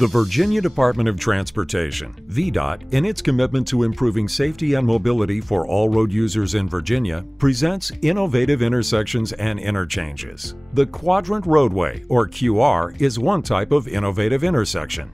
The Virginia Department of Transportation, VDOT, in its commitment to improving safety and mobility for all road users in Virginia, presents innovative intersections and interchanges. The Quadrant Roadway, or QR, is one type of innovative intersection.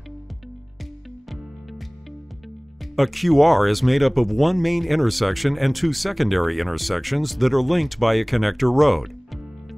A QR is made up of one main intersection and two secondary intersections that are linked by a connector road.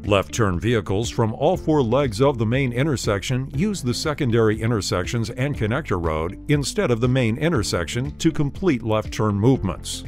Left turn vehicles from all four legs of the main intersection use the secondary intersections and connector road instead of the main intersection to complete left turn movements.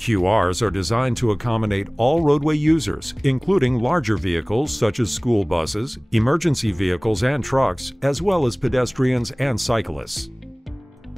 QRs are designed to accommodate all roadway users, including larger vehicles such as school buses, emergency vehicles and trucks, as well as pedestrians and cyclists.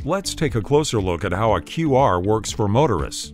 Let's take a closer look at how a QR works for motorists.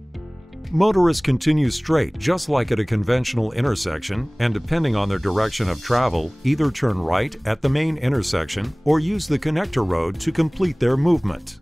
Motorists continue straight just like at a conventional intersection and depending on their direction of travel, either turn right at the main intersection or use the connector road to complete their movement.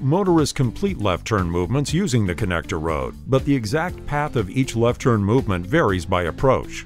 Motorists complete left turn movements using the connector road, but the exact path of each left turn movement varies by approach.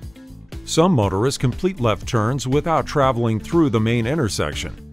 Some motorists complete left turns without traveling through the main intersection,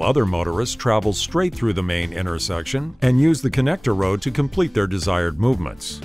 other motorists travel straight through the main intersection and use the connector road to complete their desired movements.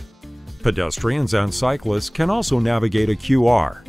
Pedestrians and cyclists can also navigate a QR.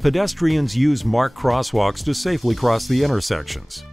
Pedestrians use marked crosswalks to safely cross the intersections.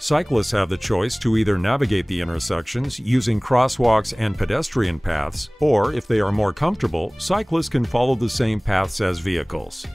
Cyclists have the choice to either navigate the intersections using crosswalks and pedestrian paths, or if they are more comfortable, cyclists can follow the same paths as vehicles.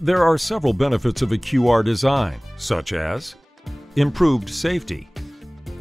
There are several benefits of a QR design, such as Improved safety.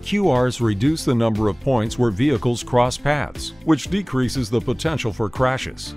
QRs reduce the number of points where vehicles cross paths, which decreases the potential for crashes.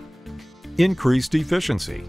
Increased efficiency.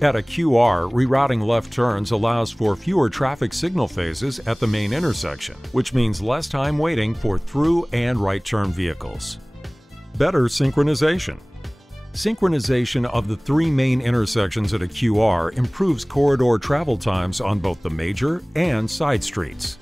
At a QR, rerouting left turns allows for fewer traffic signal phases at the main intersection, which means less time waiting for through and right turn vehicles. Better synchronization. Synchronization of the three main intersections at a QR improves corridor travel times on both the major and side streets.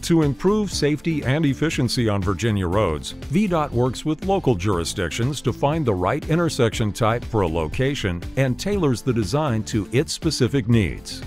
To improve safety and efficiency on Virginia roads, VDOT works with local jurisdictions to find the right intersection type for a location and tailors the design to its specific needs.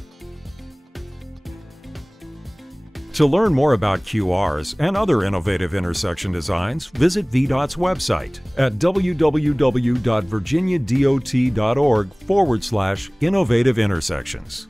To learn more about QRs and other innovative intersection designs, visit VDOT's website at www.virginiadot.org forward slash innovative intersections.